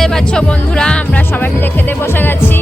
দেখতেই পাচ্ছ বন্ধুরা, আমরা সবাই মিলে খেতে বসে গেছি।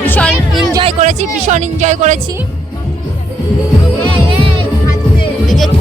ভীষণ এনজয় করেছি, ভীষণ এনজয় করেছি।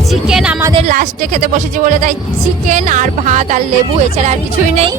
চিকেন আমাদের লাস্টে খেতে বসেছি বলে, তাই চিকেন আর ভাত আর লেবু, এছাড়া আর কিছুই নেই।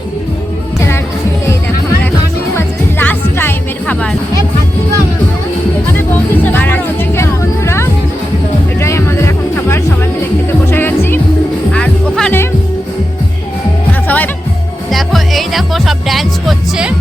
এছাড়া আর কিছুই নেই লাস্ট টাইমের খাবার আর এটাই আমাদের এখন খাবার, সবাই মিলে খেতে বসে গেছি। ড্যান্স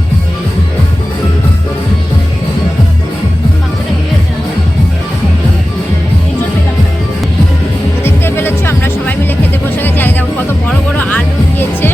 দেখতে পেরেছ আমরা সবাই মিলে খেতে বসে গেছি। দেখো, কত বড় বড় আলু দিয়েছে।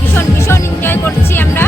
ভীষণ ভীষণ এনজয় করছি আমরা।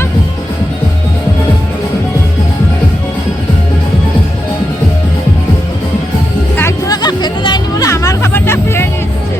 খেতে দেয়নি বলে আমার খাবারটা নিচ্ছে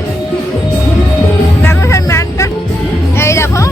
দেখো সেই ম্যানটা। এই দেখো,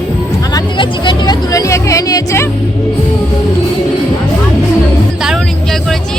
আমার থেকে চিকেন নিয়েছে। দারুণ এনজয় করেছি।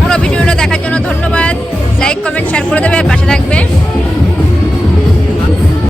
পুরো ভিডিওটা দেখার জন্য ধন্যবাদ। লাইক কমেন্ট শেয়ার করে দেবে।